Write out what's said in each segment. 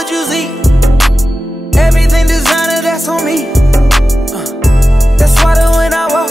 What you see. Everything designer, that's on me. Uh, that's why the when I walk,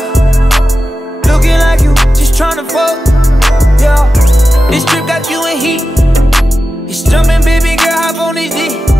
looking like you, just tryna fuck. Yeah, this trip got you in heat. It's jumping, baby girl, hop on this D.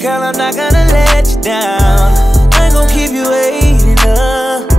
Girl, I'm not gonna let you down ain't gon' keep you waiting up.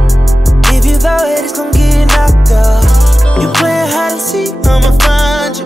If you throw it, it's gon' get knocked up. You playing hide and seek, I'ma find you.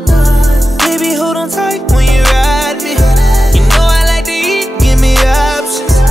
Baby, hold on tight when you ride me. You know I like to eat, give me options.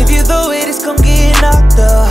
If you throw it, it's gon' get knocked up.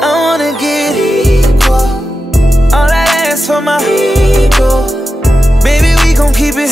I wanna get equal. All that ass for my ego. Baby, we gon' keep it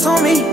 that's on me.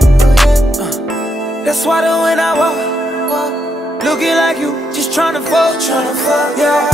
Uh, that's why the when I walk, looking like you, just tryna fuck, tryna fuck, yeah.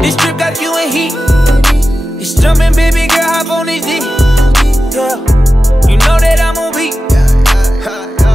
This trip got you in heat. It's jumping, baby girl, hop on this D. Yeah, you know that I'm on beat.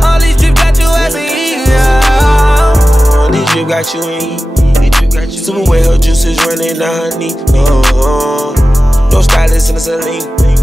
All these trips got you as a heat, yeah. This drip got you in heat. Super wet, her juices running down her knee. Uh-huh. No stylist in the saline.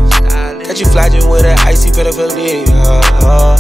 Got you flogging with an icy Patek Philippe.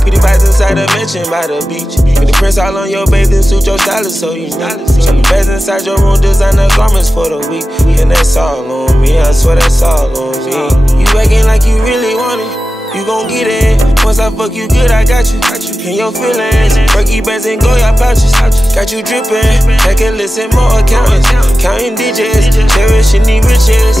Pretty vibes inside a mansion by the beach. With the prints all on your bathing suit, your stylist so you know. Some beds inside your room, designer garments for the week. And that's all on me, I swear that's all on me. You acting like you really want it. You gon' get it. Once I fuck you good, I got you. In your feelings. Birkin bands and Goyard pouches. Got you drippin'. Heck and listen, more accountants. Counting digits. Cherishing the riches.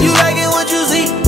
You like it what you see.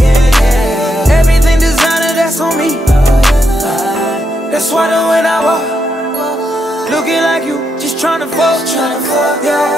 That's why the when I walk, looking like you, just fuck, tryna fuck, yeah.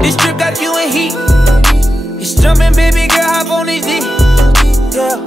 This trip got you in heat. It's jumping, baby girl, hop on this D. Yeah,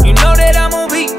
you know that I'm on beat.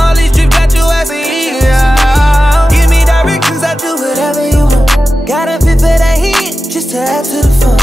All these trips got you as a heat, yeah. Give me directions, I do whatever you want. Got a fit for that heat, just to add to the fun.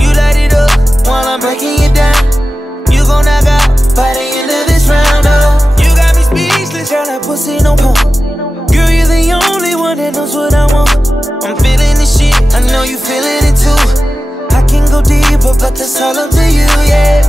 You light it up while I'm breaking it down. You gon' knock out by pussy no pump Girl, you're the only one that knows what I want. I'm feeling this shit, I know you feeling it too. I can go deeper, but that's all up to you, yeah.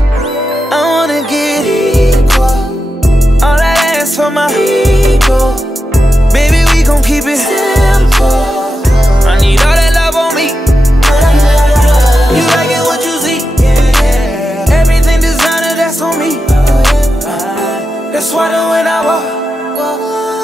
I wanna get equal. All I ask for my ego Baby, we gon' keep it simple. I need all that love on me. You like it what you see Everything designer, that's on me. That's why when I walk,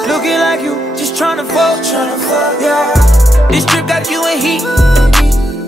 looking like you, just tryna fuck, tryna fuck, yeah. This trip got you in heat.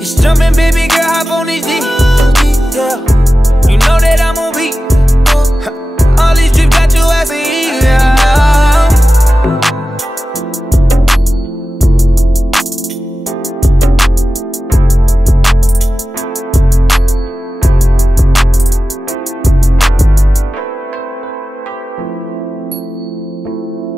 It's jumping, baby